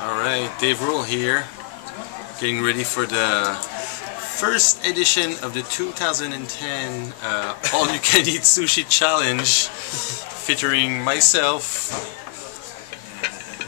Dave Ruel here, getting ready for the first edition of the 2010 uh, All You Can Eat Sushi Challenge, featuring myself,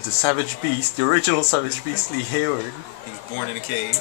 the Savage Beast, the original Savage Beast Lee Hayward, He was born in a cave.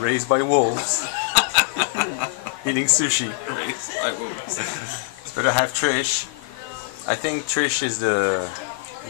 raised by wolves, eating sushi. Raised by wolves. But I have Trish. I think Trish is the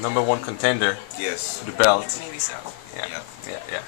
number one contender Yes. to the belt. Maybe so. Yeah, Yeah. yeah, yeah.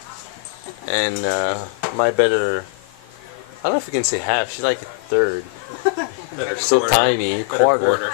And uh, my better, I don't know if you can say half. She's like a third. Better So quarter. tiny, Better quarter.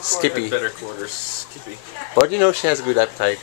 Skippy. Better quarter. Skippy. But you know she has a good appetite.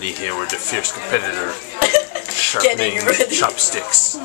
Lee Hayward, the fierce competitor, sharpening Getting ready. chopsticks,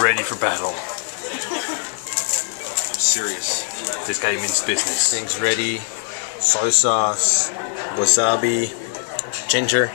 ready for battle. Serious. This guy means business. Things ready. Soy sauce, wasabi, ginger.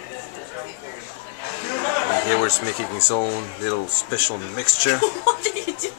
Lee Hayward's making his own little special mixture. What did you do?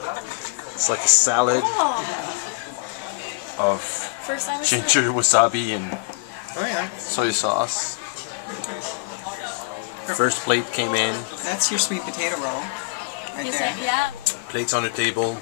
It's like a salad of First time I saw ginger, wasabi, and Oh yeah. soy sauce. First plate came in. That's your sweet potato roll. Right there. yeah. Plates on the table.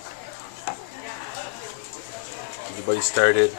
Everybody started.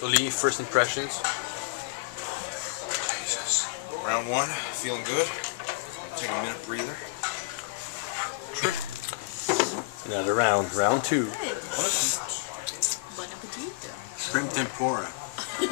So Lee, first impressions? Jesus. Round one. Feeling good. Take a minute breather. Another round. Round two. Bon appetito. Shrimp tempura.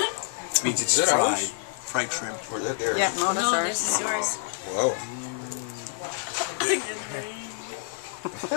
means it's fried. ours? Fried shrimp. Or that there? Yeah, no, that's No, ours. this is yours. Whoa.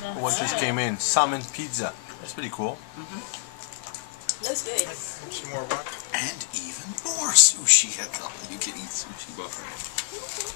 That's a. What just came in? Salmon pizza. That's pretty cool. Mm-hmm. Looks good. Some more rock. And even more sushi at the you can eat sushi buffet.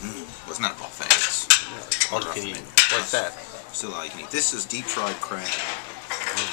Mm. Well, it's not a buffet. It's All you can eat. What's that? Still all you can eat. This is deep fried crab. Mm.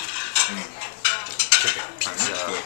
Mm. Chicken pizza. good.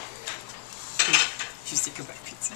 You stick pizza.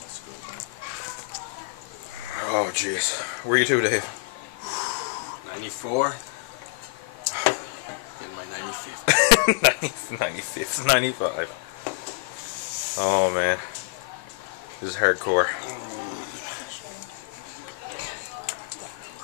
That's good, man. Oh, jeez. Where you to, Dave? 94. In my 95th. 95th, 95. Oh, man. This is hardcore.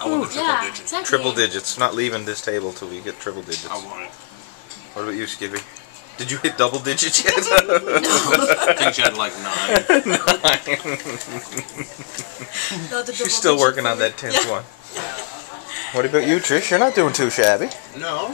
I want the triple Yeah, digit. exactly. Triple digits. Not leaving this table till we get triple digits. I want it. What about you, Skippy? Did you hit double digits yet? I think she had like nine. No, the She's double still working on that digit 10th one. What about you, Trish? You're not doing too shabby. No.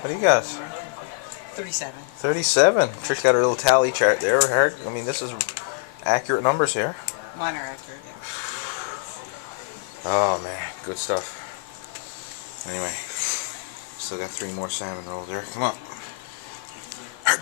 What do you got? 37. 37. Trish got her little tally chart there. Hard. I mean, this is accurate numbers here. Mine are accurate, yeah. Oh man, good stuff. Anyway, still got three more salmon rolls there. Come on.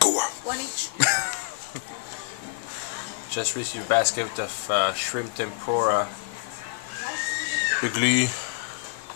Hardcore. One each. Just received a basket of uh, shrimp tempura. Big Lee.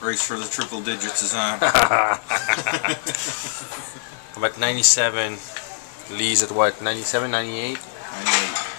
Race for the triple digits is on. I'm at 97. Lee's at what? 97, 98?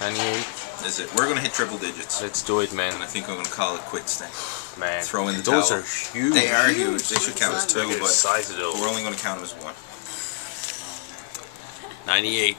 98. 98. Is it? We're gonna hit triple digits, Let's do it, man. and I think I'm gonna call it quits then. Man. Throw in the Those towel. are huge. They are huge. They should count as two, Look at the but size of we're only gonna count them as one. 98.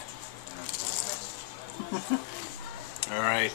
Alright.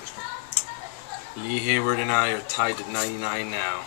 Lee Hayward and I are tied at 99 now.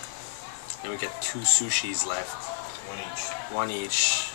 And we got two sushis left. One each. One each.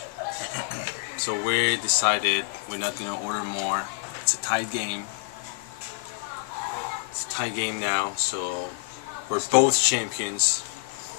so we decided we're not gonna order more. It's a tied game. It's a tied game now, so we're both champions.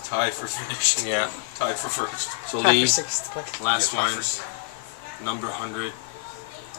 Tied for finish. Yeah. Tied for first. So Lee, for sixth place. last Yeah, one, number 100.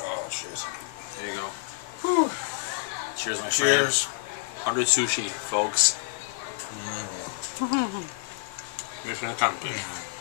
Oh shit. There you go. Cheers, my friend. Cheers. 100 sushi, folks. Mm-hmm. Mission accomplished. Mm-hmm.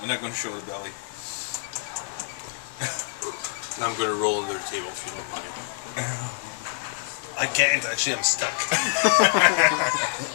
You're not gonna show the belly. Now I'm gonna roll under the table if you don't mind. I can't. Actually, I'm stuck.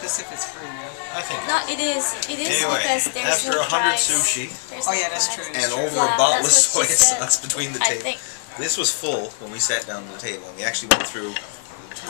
This if it's free, yeah. I think. No, it is. It is Anyway, because there's after no 100 price. sushi, There's There's Oh no yeah, that's fat. true. And over Yeah, a bottle of soy what she sauce between the table. This was full when we sat down at the table, and we actually went through a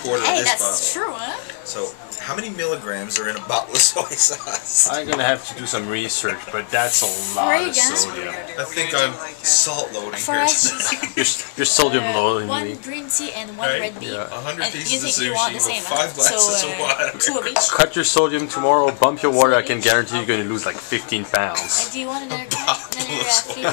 quarter Hey, of this that's bottle. true, huh? So, how many milligrams are in a bottle of soy sauce? I'm gonna have to do some research, but that's a lot Right, of sodium. I think I'm salt loading here. you're, Your, your sodium uh, loading one me. green tea and one Right, red bean. yeah. Hundred And you pieces of sushi want the with same, huh? five glasses so, of uh, water. Two of each. Cut your sodium tomorrow, bump your water, I can guarantee you're gonna lose like 15 Uh, pounds. do you want another, can- Bottle another of uh, soy flavor?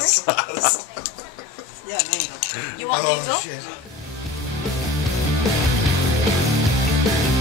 sauce. Yeah, mango. You want mango? Oh shit.